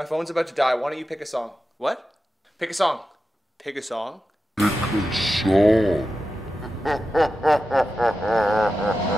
My phone's about to die. Why don't you pick a song? What? Pick a song. Pick a song?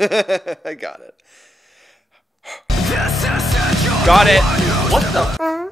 I got it. Got it. What the?